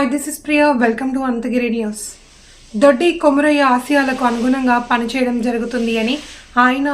Hi this is Priya welcome to Ananthagiri news Doddi Komaraiah ఆశయాలకు అనుగుణంగా పనిచేయడం జరుగుతుంది అని ఆయన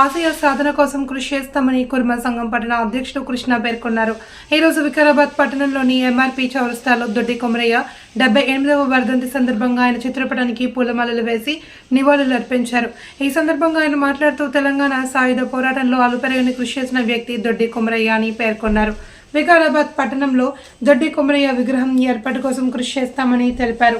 ఆశయ సాధన కోసం కృషి చేస్తామని కుర్మ సంఘం పట్టణ అధ్యక్షుడు కృష్ణ పేర్కొన్నారు. ఈరోజు వికారాబాద్ పట్టణంలోని ఎంఆర్పి చౌరస్తాలో దొడ్డి కొమరయ్య డెబ్బై ఎనిమిదవ వర్ధంతి సందర్భంగా ఆయన చిత్రపటానికి పూలమాలలు వేసి నివాళులు అర్పించారు. ఈ సందర్భంగా ఆయన మాట్లాడుతూ తెలంగాణ సాయుధ పోరాటంలో అలుపెరగని కృషి చేసిన వ్యక్తి దొడ్డి కొమరయ్య అని పేర్కొన్నారు. వికారాబాద్ పట్టణంలో దొడ్డి కొమరయ్య విగ్రహం ఏర్పాటు కోసం కృషి చేస్తామని తెలిపారు.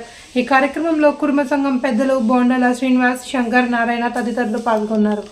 ఈ కార్యక్రమంలో కుర్మ సంఘం పెద్దలు బోండాల శ్రీనివాస్ శంకర్ నారాయణ తదితరులు పాల్గొన్నారు.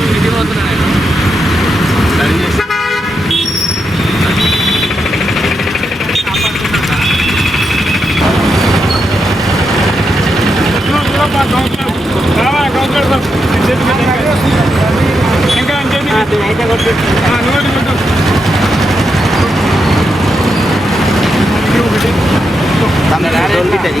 फ़ोटो दी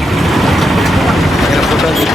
मेरा फ़ोटो दी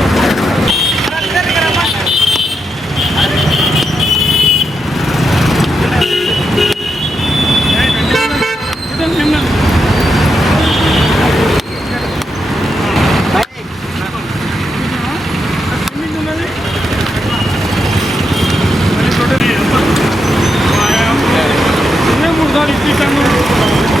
Thank you.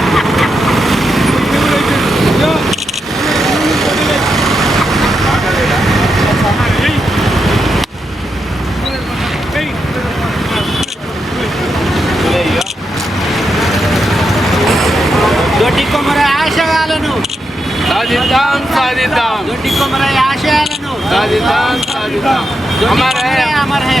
సాధిద్దాం సాధిద్దాం ఆశయాలను. సాధిద్దాం సాధిద్దాం దొడ్డి అమర్ హై. కొమరయ్య అమర్ హై.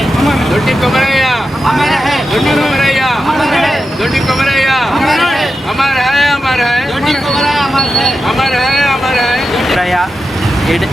దొడ్డి కొమరయ్య. అమర్ హై. దొడ్డి కొమరయ్య. అమర్ హై. దొడ్డి కొమరయ్య. అమర్ హై. అమర్ హై అమర్ హై. దొడ్డి కొమ్మర అమర్ హై. అమర్ హై అమర్ హై. కొమరయ్య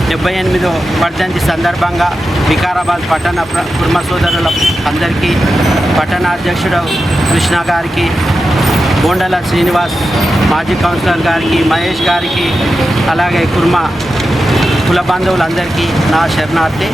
డెబ్బై ఎనిమిదో వర్ధంతి సందర్భంగా వికారాబాద్ పట్టణ కుర్మ సోదరుల అందరికీ పట్టణ అధ్యక్షుడు కృష్ణ గారికి బోండల శ్రీనివాస్ మాజీ కౌన్సిలర్ గారికి మహేష్ గారికి అలాగే కుర్మ కుల బంధువులందరికీ నా శరణార్థి.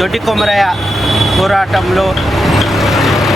దొడ్డి కొమరయ్య పోరాటంలో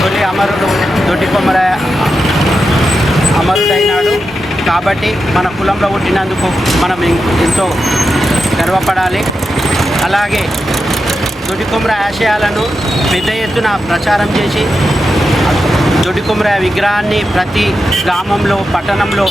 తొలి అమరుడు దొడ్డి కొమరయ్య అమరుడైనాడు. కాబట్టి మన కులంలో పుట్టినందుకు మనం ఎంతో గర్వపడాలి. అలాగే దొడ్డి కొమర ఆశయాలను పెద్ద ఎత్తున ప్రచారం చేసి దొడ్డికొమర విగ్రహాన్ని ప్రతి గ్రామంలో పట్టణంలో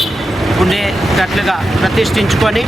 ఉండేటట్లుగా ప్రతిష్ఠించుకొని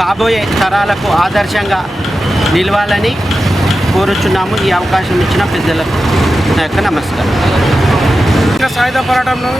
కాబోయే తరాలకు ఆదర్శంగా నిలవాలని కోరుచున్నాము. ఈ అవకాశం ఇచ్చిన పెద్దలకు నా యొక్క నమస్కారం. సాయుధ పోరాటంలో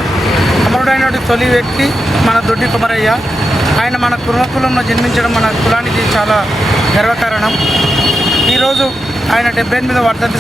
అమరుడైనటువంటి తొలి వ్యక్తి మన దొడ్డి కుమరయ్య. ఆయన మన కులకులంలో జన్మించడం మన కులానికి చాలా గర్వకారణం. ఈరోజు ఆయన డెబ్బై ఎనిమిదో వర్ధంతి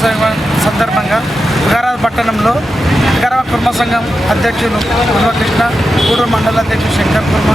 సందర్భంగా వికారాబాద్ పట్టణంలో వికారాబాద్ కుర్మ సంఘం అధ్యక్షులు కుర్మకృష్ణ గూడూరు మండల అధ్యక్షుడు శంకర్ కుర్మ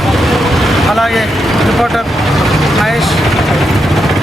అలాగే రిపోర్టర్ మహేష్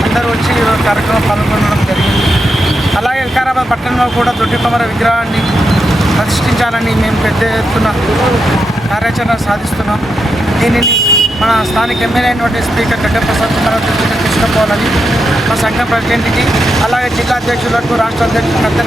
అందరూ వచ్చి ఈరోజు కార్యక్రమం పాల్గొనడం జరిగింది. అలాగే వికారాబాద్ పట్టణంలో కూడా దొడ్డి కుమర విగ్రహాన్ని ప్రతిష్ఠించాలని మేము పెద్ద ఎత్తున కార్యాచరణ సాధిస్తున్నాం. దీనిని మన స్థానిక ఎమ్మెల్యే అయినటువంటి స్పీకర్ గడ్డప్రసాద్ కుమార్ తీసుకుపోవాలని మా సంఘం ప్రెసిడెంట్కి అలాగే జిల్లా అధ్యక్షులకు రాష్ట్ర అధ్యక్షులకు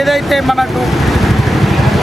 ఏదైతే మనకు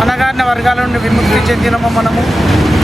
అనగారిన వర్గాల నుండి విముక్తి చెందినమో మనము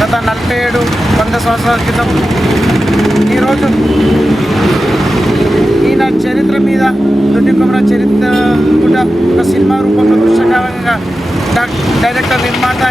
గత నలభై ఏడు వంద సంవత్సరాల క్రితం ఈరోజు ఈయన చరిత్ర మీద దొడ్డి కొమర చరిత్ర కూడా ఒక సినిమా రూపంలో దృశ్యకాలంగా డైరెక్టర్ నిర్మాత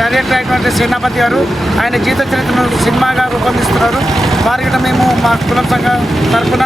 డైరెక్టర్ అయినటువంటి సేనాపతి గారు ఆయన జీవిత చరిత్రను సినిమాగా రూపొందిస్తున్నారు వారికి మేము మా కులం సంఘం తరఫున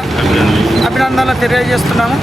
అభినందనలు తెలియజేస్తున్నాము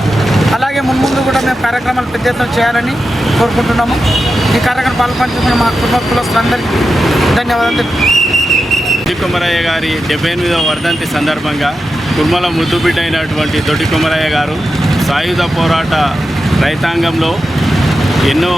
అలాగే మున్ముందు కూడా మేము కార్యక్రమాలు పెద్ద ఎత్తున చేయాలని కోరుకుంటున్నాము ఈ కార్యక్రమం పాల్పంచుకున్న మా కుటుంబ కులస్తులందరికీ ధన్యవాదాలు తెలుపుతున్నాము. దొడ్డి గారి డెబ్బై ఎనిమిదవ వర్ధంతి సందర్భంగా కుర్మల ముద్దుబిడ్డ అయినటువంటి దొడ్డి కొమరయ్య గారు సాయుధ పోరాట రైతాంగంలో ఎన్నో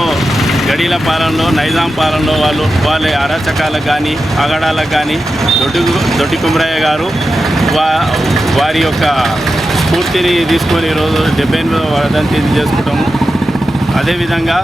గడీల పాలనలో నైజాం పాలనలో వాళ్ళు వాళ్ళ అరాచకాలకు కానీ అగడాలకు కానీ దొడ్డి దొడ్డి కుమరయ్య గారు వా వారి యొక్క స్ఫూర్తిని తీసుకొని ఈరోజు డెబ్బై ఎనిమిదవ ఇది చేసుకుంటాము. అదేవిధంగా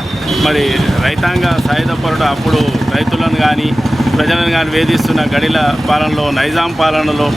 మరి రైతాంగ సాయుధ పొరట అప్పుడు రైతులను కానీ ప్రజలను కానీ వేధిస్తున్న గడిల పాలనలో నైజాం పాలనలో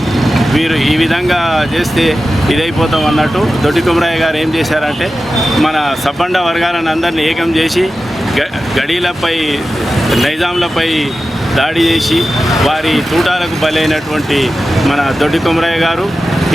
వీరు ఈ విధంగా చేస్తే ఇదైపోతాం అన్నట్టు దొడ్డి కుమరయ్య గారు ఏం చేశారంటే మన సబ్బండ వర్గాలను అందరినీ ఏకం చేసి గడీలపై నైజాంలపై దాడి చేసి వారి తూటాలకు బలైనటువంటి మన దొడ్డి కొమరయ్య గారు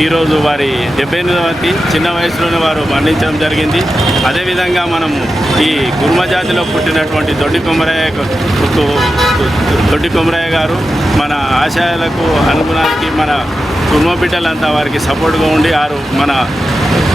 ఈరోజు వారి డెబ్బై ఎనిమిదవది చిన్న వయసులోనే వారు మరణించడం జరిగింది. అదేవిధంగా మనం ఈ కుర్మ జాతిలో పుట్టినటువంటి దొడ్డి కొమరయ్య దొడ్డి కొమరయ్య గారు మన ఆశయాలకు అనుగుణానికి మన కుర్మ బిడ్డలంతా వారికి సపోర్ట్గా ఉండి వారు మన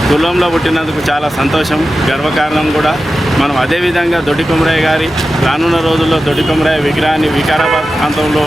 కులంలో పుట్టినందుకు చాలా సంతోషం. గర్వకారణం కూడా మనం అదేవిధంగా దొడ్డి కొమరయ్య గారి రానున్న రోజుల్లో దొడ్డి కొమరయ్య విగ్రహాన్ని వికారాబాద్ ప్రాంతంలో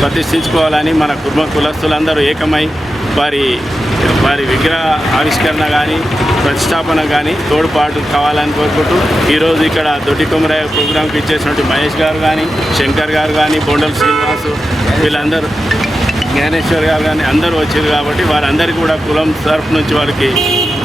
ప్రతిష్ఠించుకోవాలని మన కుర్మ కులస్తులందరూ ఏకమై వారి వారి విగ్రహ ఆవిష్కరణ కానీ ప్రతిష్టాపన కానీ తోడ్పాటు కావాలని కోరుకుంటూ ఈరోజు ఇక్కడ దొడ్డి కొమరయ్య ప్రోగ్రాంకి ఇచ్చేసినటువంటి మహేష్ గారు కానీ శంకర్ గారు కానీ బొండల శ్రీనివాసు వీళ్ళందరూ జ్ఞానేశ్వర్ గారు కానీ అందరూ వచ్చారు కాబట్టి వారందరికీ కూడా కులం తరపు నుంచి వారికి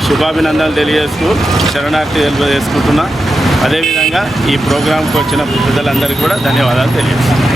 శుభాభినందనలు తెలియజేస్తూ శరణార్థి తెలియజేసుకుంటున్నా. అదేవిధంగా ఈ ప్రోగ్రాంకి వచ్చిన పెద్దలందరికీ కూడా ధన్యవాదాలు తెలియజేస్తున్నాను